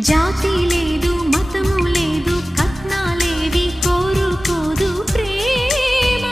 జాతి లేదు మతము లేదు కట్నాలేవి కోరుకోదు ప్రేమ.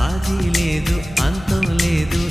ఆది లేదు అంతం లేదు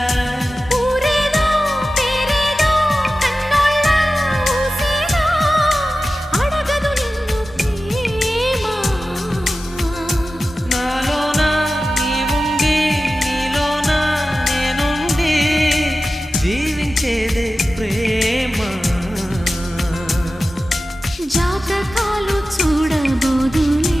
జాతకాలు చూడబోదులే.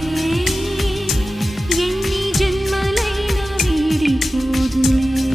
ఎన్ని జన్మలైన వీడిపోదులే.